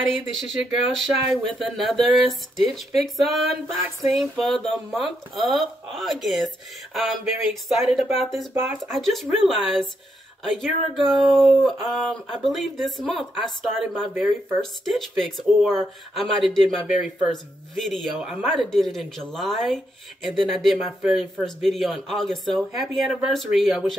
everybody. This is your girl Shy with another Stitch Fix unboxing for the month of August. I'm very excited about this box. I just realized a year ago, um, I believe this month, I started my very first Stitch Fix, or I might have did my very first video. I might have did it in July, and then I did my very first video in August. So happy anniversary. I wish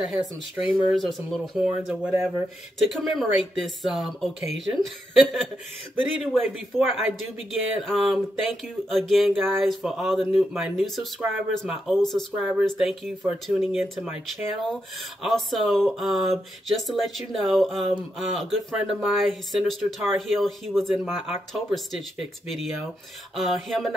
I had some streamers or some little horns or whatever to commemorate this um, occasion. but anyway, before I do begin, um, thank you again, guys, for all the new my new subscribers, my old subscribers. Thank you for tuning into my channel. Also, uh, just to let you know, um, uh, a good friend of mine, Sinister Tarheel, he was in my October Stitch Fix video. Uh, him and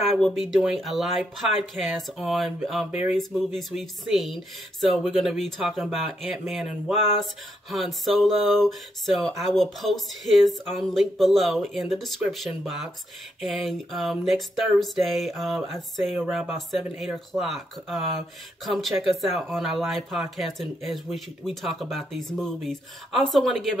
I will be doing a live podcast on uh, various movies we've seen. So we're going to be talking about Ant-Man and Wasp, Han Solo. So I will post his um, link below in the description box. And um, next Thursday, uh, I'd say around about 7, 8 o'clock, uh, come check us out on our live podcast and as we, we talk about these these movies. Also want to give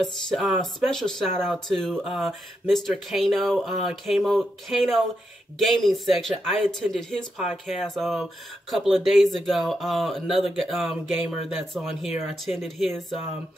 a uh, special shout out to uh, Mr. Kano, uh, Kano, Kano Gaming Section. I attended his podcast uh, a couple of days ago. Uh, another um, gamer that's on here attended his um,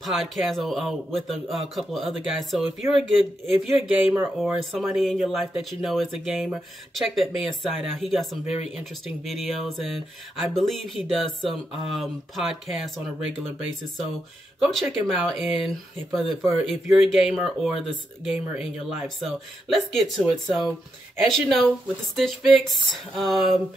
podcast uh, with a, a, couple of other guys. So if you're a good, if you're a gamer or somebody in your life that you know is a gamer, check that man's site out. He got some very interesting videos, and I believe he does some um, podcasts on a regular basis. So go check him out. And for the, for if you're a gamer or the gamer in your life. So let's get to it. So as you know, with the Stitch Fix. Um,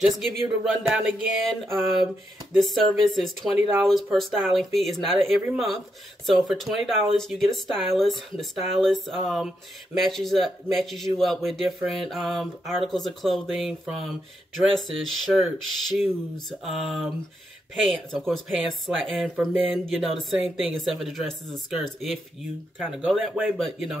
just give you the rundown again. Um, this service is $20 per styling fee. It's not every month. So for $20, you get a stylist. The stylist um, matches up matches you up with different um, articles of clothing from dresses, shirts, shoes, um, pants. Of course, pants, and for men, you know, the same thing except for the dresses and skirts if you kind of go that way. But, you know,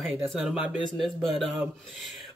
hey, that's none of my business. But, um,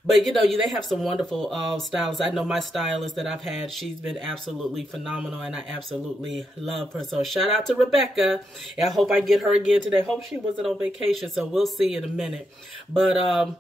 but, you know, you, they have some wonderful uh, stylists. I know my stylist that I've had, she's been absolutely phenomenal, and I absolutely love her. So shout out to Rebecca. I hope I get her again today. Hope she wasn't on vacation, so we'll see in a minute. But, um,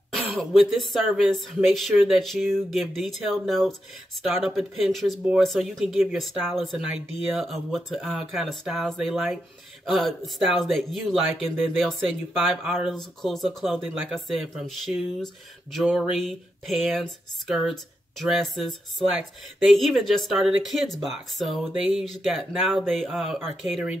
with this service, make sure that you give detailed notes, start up a Pinterest board so you can give your stylist an idea of what to, uh, kind of styles they like uh, styles that you like, and then they'll send you five articles of clothing, like I said, from shoes, jewelry, pants, skirts, dresses, slacks. They even just started a kids box. So they got, now they uh, are catering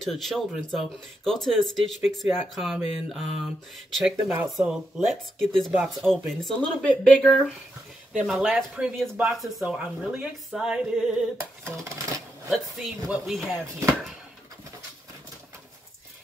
to children. So go to stitchfix.com and um, check them out. So let's get this box open. It's a little bit bigger than my last previous boxes. So I'm really excited. So let's see what we have here.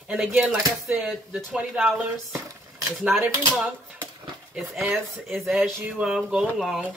And again, like I said, the $20, it's not every month. It's as, it's as you um, go along.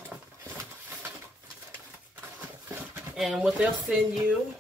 And what they'll send you,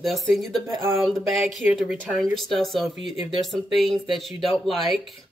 they'll send you the um, the bag here to return your stuff. So if you if there's some things that you don't like,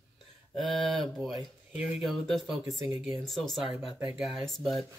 uh boy, here we go with the focusing again. So sorry about that, guys. But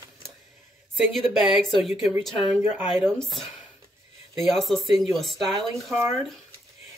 send you the bag so you can return your items. They also send you a styling card.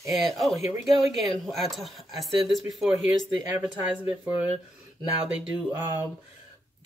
And, oh, here we go again. I, I said this before. Here's the advertisement for, now they do um,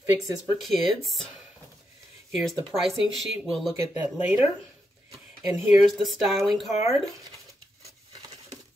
fixes for kids. Here's the pricing sheet. We'll look at that later. And here's the styling card.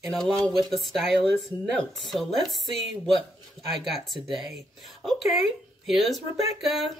And along with the stylist notes. So let's see what I got today. Okay, here's Rebecca.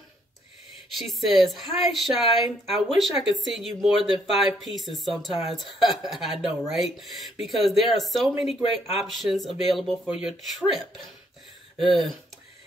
She says, Hi, Shy. I wish I could send you more than five pieces sometimes. I know, right? Because there are so many great options available for your trip.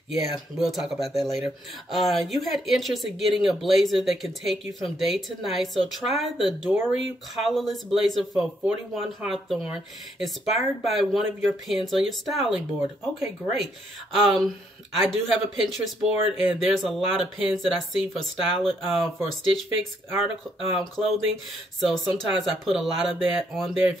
Yeah, we'll talk about that later. Uh, you had interest in getting a blazer that can take you from day to night, so try the Dory collarless blazer for 41 Hawthorn, inspired by one of your pins on your styling board. Okay, great. Um, I do have a Pinterest board, and there's a lot of pins that I see for style uh, for Stitch Fix article um, clothing. So sometimes I put a lot of that on there. If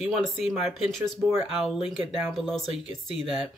you want to see my Pinterest board, I'll link it down below so you can see that.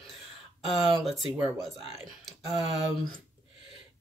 Uh, let's see, where was I? Um,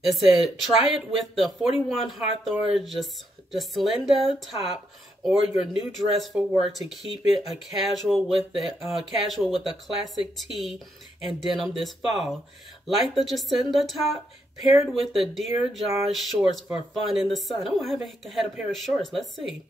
it said, try it with the 41 Hawthorn, just Jacinda top or your new dress for work to keep it a casual with the uh, casual with a classic tee and denim this fall. Like the Jacinda top, paired with the Dear John shorts for fun in the sun. Oh, I haven't had a pair of shorts. Let's see.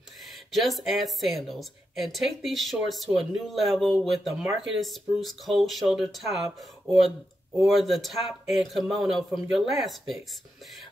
Just add sandals and take these shorts to a new level with the marketed spruce cold shoulder top or or the top and kimono from your last fix.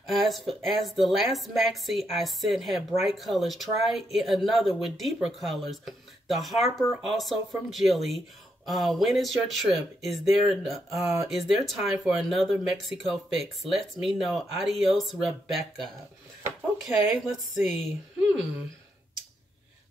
As, as the last maxi I sent had bright colors, try another with deeper colors. The Harper, also from Gilli. Uh, when is your trip? Is there uh, is there time for another Mexico fix? Let me know. Adios, Rebecca. Okay, let's see. Hmm.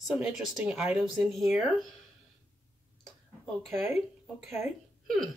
Some interesting items in here. Okay, okay. Hmm.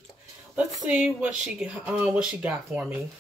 Let's see what she uh, what she got for me.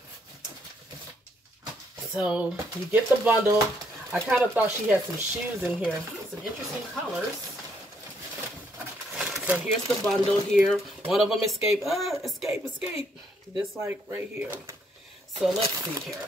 So you get the bundle. I kind of thought she had some shoes in here. Some interesting colors. So here's the bundle here. One of them escape. Ah, escape, escape. This like right here. So let's see here.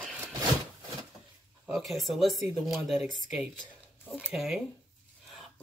Okay, so let's see the one that escaped. Okay.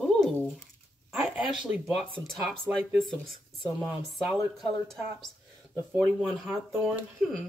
Ooh, I actually bought some tops like this, some some um, solid color tops, the 41 Hawthorn. Hmm,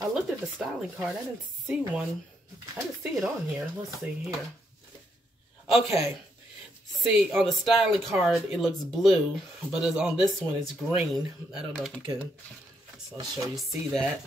I looked at the styling card. I didn't see one. I didn't see it on here. Let's see here. Okay, see on the styling card, it looks blue, but it's on this one, it's green. I don't know if you can, so I'll show you, see that.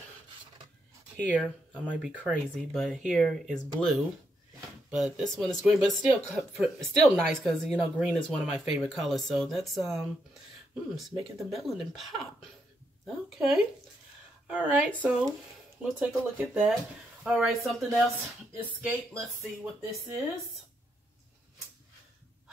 Here, I might be crazy, but here is blue. But this one is green, but still still nice because, you know, green is one of my favorite colors. So that's um, mm, it's making the melanin pop. Okay. All right, so we'll take a look at that. All right, something else escape. Let's see what this is.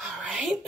All right.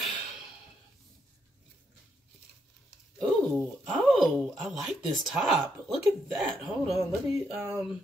Ooh, oh, I like this top. Look at that. Hold on. Let me, um,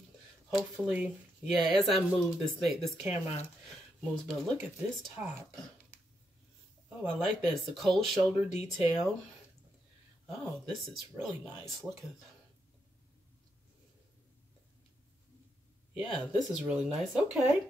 hopefully, yeah, as I move this thing, this camera moves, but look at this top. Oh, I like that. It's a cold shoulder detail. Oh, this is really nice. Look at Yeah, this is really nice. Okay.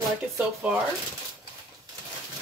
Like it so far.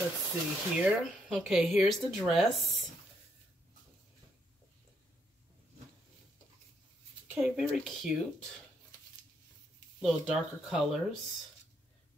Let's see here. Okay, here's the dress. Okay, very cute little darker colors.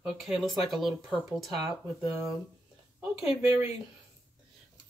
Okay, looks like a little purple top with um okay, very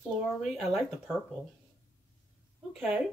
flory. I like the purple. Okay.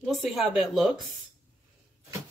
We'll see how that looks. Okay,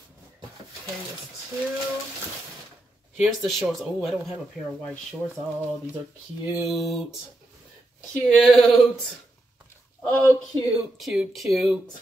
that's two. Here's the shorts. Oh, I don't have a pair of white shorts. Oh, these are cute. Cute. Oh, cute, cute, cute.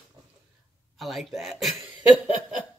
I like that.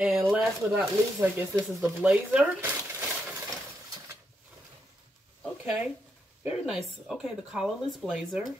And last but not least, I guess this is the blazer. Okay, very nice. Okay, the collarless blazer.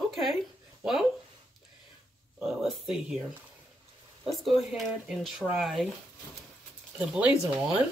Okay, well, well, let's see here. Let's go ahead and try the blazer on.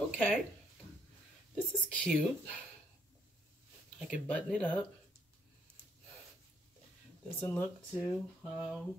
Okay, this is cute. I can button it up. Doesn't look too, um,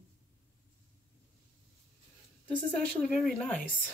this is actually very nice.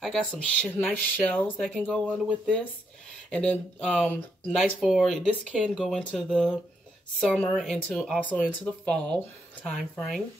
I got some sh nice shells that can go on with this. And then um, nice for, this can go into the summer, into also into the fall time frame.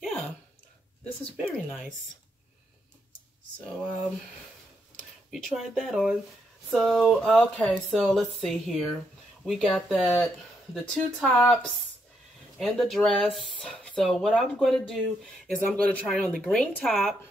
Yeah, this is very nice. So um, we tried that on. So, okay, so let's see here. We got that, the two tops, and the dress. So what I'm going to do is I'm going to try on the green top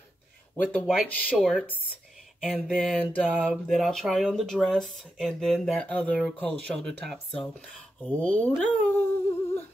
with the white shorts. And then, uh, then I'll try on the dress and then that other cold shoulder top. So hold on.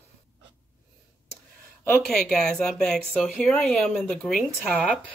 Okay, guys, I'm back. So here I am in the green top.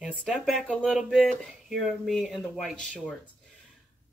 And step back a little bit. Here are me in the white shorts.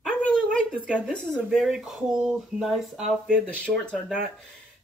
I really like this guy. This is a very cool, nice outfit. The shorts are not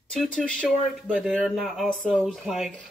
too, too short, but they're not also like,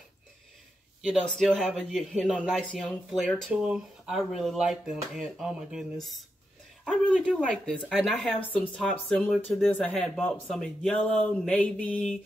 you know, still have a, you know, nice young flair to them. I really like them. And oh my goodness, I really do like this. And I have some tops similar to this. I had bought some in yellow, navy.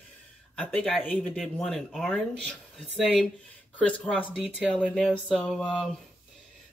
I think I even did one in orange. Same crisscross detail in there. So um,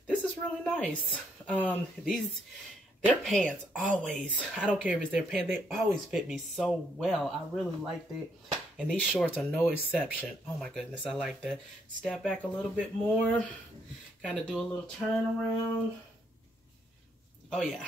this is really nice. Um, these, their pants always, I don't care if it's their pants, they always fit me so well. I really like it. And these shorts are no exception. Oh my goodness, I like that. Step back a little bit more. Kind of do a little turn around. Oh yeah,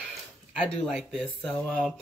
I do like this. So um,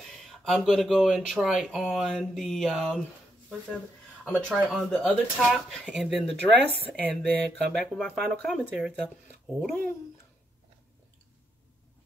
I'm going to go and try on the, um, what's that? I'm to try on the other top and then the dress and then come back with my final commentary. So hold on.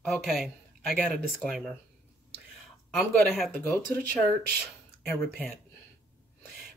Okay, I got a disclaimer. I'm going to have to go to the church and repent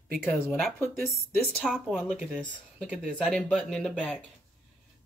because when I put this this top on, look at this. Look at this. I didn't button in the back.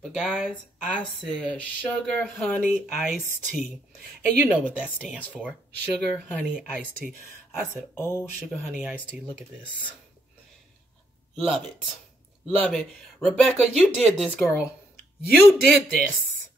But guys, I said sugar, honey, iced tea. And you know what that stands for. Sugar, honey, iced tea. I said, oh, sugar, honey, iced tea. Look at this. Love it. Love it. Rebecca, you did this, girl. You did this.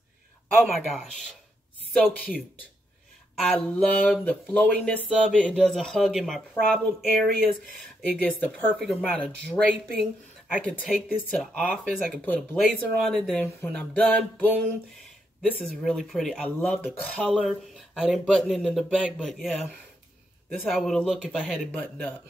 Oh my gosh. So cute. I love the flowiness of it. It doesn't hug in my problem areas. It gets the perfect amount of draping. I can take this to the office. I can put a blazer on it. Then when I'm done, boom. This is really pretty. I love the color. I didn't button it in the back, but yeah. This how it would have looked if I had it buttoned up.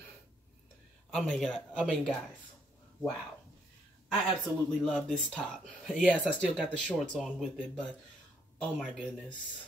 Oh my God. I mean, guys. Wow. I absolutely love this top. Yes, I still got the shorts on with it, but oh my goodness.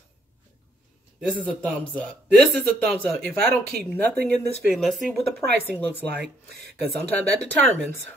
This is a thumbs up. This is a thumbs up. If I don't keep nothing in this video, let's see what the pricing looks like. Because sometimes that determines.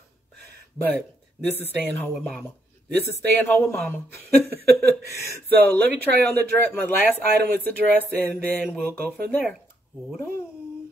But this is staying home with mama. This is staying home with mama. so let me try on the dress. My last item is the dress. And then we'll go from there. Hold on.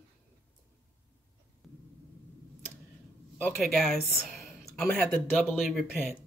Okay, guys. I'm going to have to doubly repent.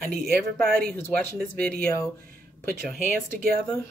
I need everybody who's watching this video, put your hands together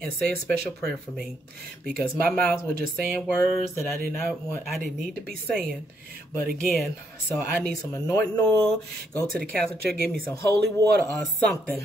and say a special prayer for me because my mouth was just saying words that I did not want, I didn't need to be saying. But again, so I need some anointing oil, go to the Catholic Church, give me some holy water or something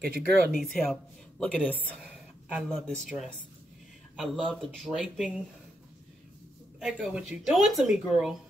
because your girl needs help. Look at this. I love this dress. I love the draping. Echo what you doing to me, girl.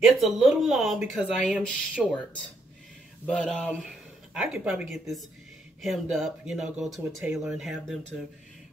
It's a little long because I am short. But um, I could probably get this hemmed up, you know, go to a tailor and have them to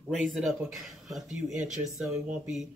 raise it up a, a few inches so it won't be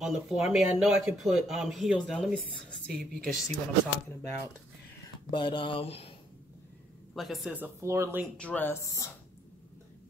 on the floor. I mean, I know I can put um, heels down. Let me see if you can see what I'm talking about. But um, like I said, it's a floor length dress.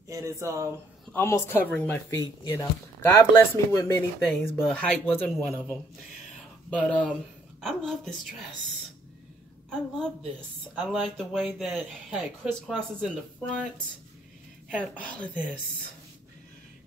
And it's um, almost covering my feet, you know. God bless me with many things, but height wasn't one of them. But um, I love this dress. I love this. I like the way that had crisscrosses in the front. Had all of this.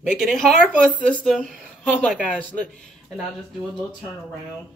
Making it hard for a sister. Oh my gosh, look. And I'll just do a little turnaround.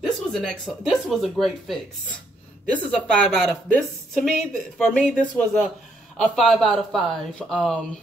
This was an excellent, this was a great fix. This is a five out of, this, to me, for me, this was a, a five out of five. Um,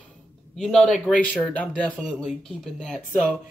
you know that gray shirt, I'm definitely keeping that. So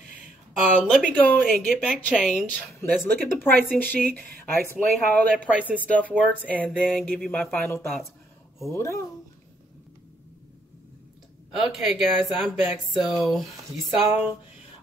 uh, let me go and get back change. Let's look at the pricing sheet. I explain how all that pricing stuff works and then give you my final thoughts. Hold on. Okay, guys, I'm back. So you saw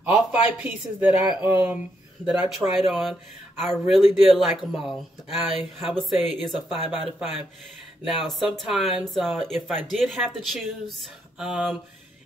all five pieces that I um that I tried on. I really did like them all. I I would say it's a five out of five. Now, sometimes uh, if I did have to choose, um,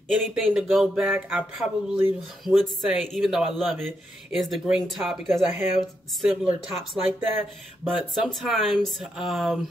anything to go back, I probably would say, even though I love it, is the green top because I have similar tops like that. But sometimes um,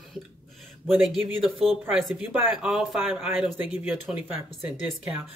when they give you the full price, if you buy all five items, they give you a 25% discount.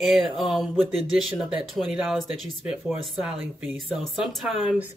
and um, with the addition of that $20 that you spent for a styling fee. So sometimes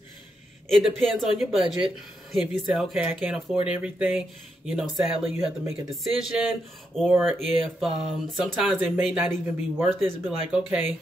it depends on your budget if you say, okay, I can't afford everything, you know, sadly you have to make a decision. Or if um, sometimes it may not even be worth it, to be like, okay,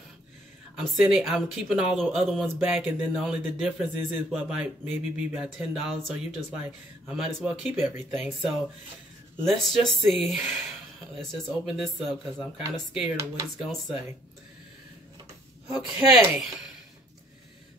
I'm sending, I'm keeping all the other ones back, and then the only the difference is is what might maybe be about ten dollars. So you're just like, I might as well keep everything. So let's just see. Let's just open this up because I'm kind of scared of what it's gonna say. Okay.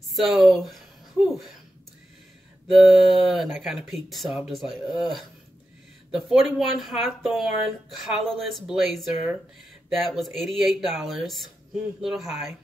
So, whew, the, and I kind of peeked, so I'm just like, ugh. The 41 Hawthorn collarless blazer, that was $88, hmm, little high.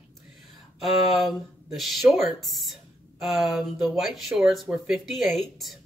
Um, the shorts, um, the white shorts were 58.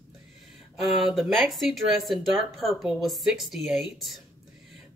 Uh, the maxi dress in dark purple was 68.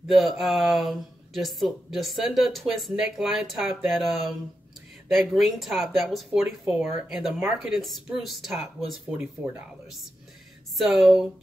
The um, just Jacinda twist neckline top that um that green top that was 44 and the market and spruce top was $44. So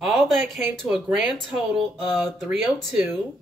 all that came to a grand total of 302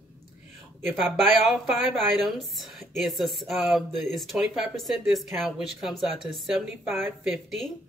if I buy all five items, it's a uh, the, it's 25% discount, which comes out to 75.50.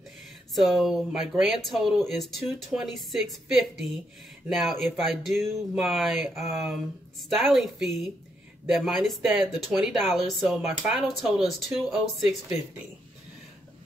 So my grand total is 226.50. Now, if I do my um, styling fee, that minus that the $20, so my final total is 206.50.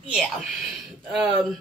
Yeah. Um,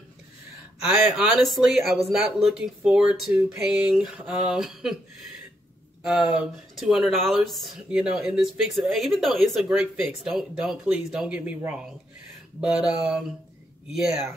I honestly, I was not looking forward to paying um, uh, $200, you know, in this fix, even though it's a great fix. Don't, don't, please, don't get me wrong. But, um, yeah,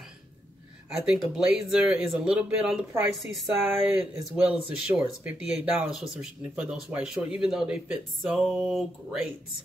I think the blazer is a little bit on the pricey side, as well as the shorts, $58 for, some, for those white shorts, even though they fit so great.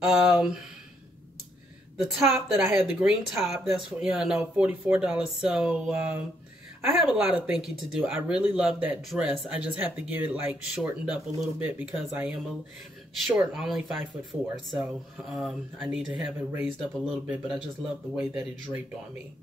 Um, the top that I had, the green top, that's, for, you know, $44. So, um, I have a lot of thinking to do. I really love that dress. I just have to give it like shortened up a little bit because I am a short, only five foot four. So um, I need to have it raised up a little bit, but I just love the way that it draped on me.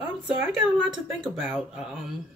Um, so I got a lot to think about. Um,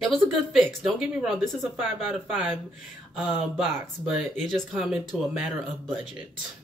it was a good fix. Don't get me wrong. This is a five out of five uh, box, but it just come into a matter of budget.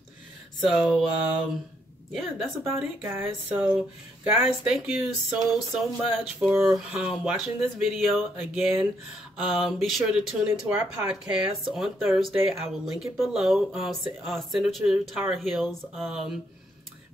So, um, yeah, that's about it, guys. So, guys, thank you so, so much for um, watching this video. Again, um, be sure to tune into our podcast on Thursday. I will link it below. Uh, uh, Sinister Tarheel's um,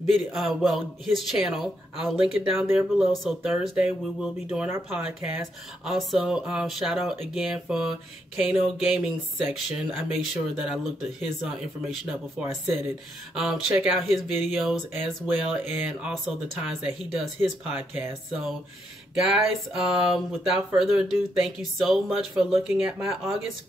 video, uh, well, his channel. I'll link it down there below. So Thursday we will be doing our podcast. Also, um, shout out again for Kano Gaming section. I made sure that I looked at his uh, information up before I said it. Um, check out his videos as well, and also the times that he does his podcast. So Guys, um, without further ado, thank you so much for looking at my August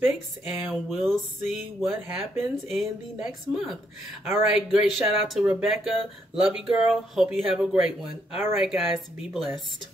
fix, and we'll see what happens in the next month. All right, great shout out to Rebecca. Love you, girl. Hope you have a great one. All right, guys, be blessed.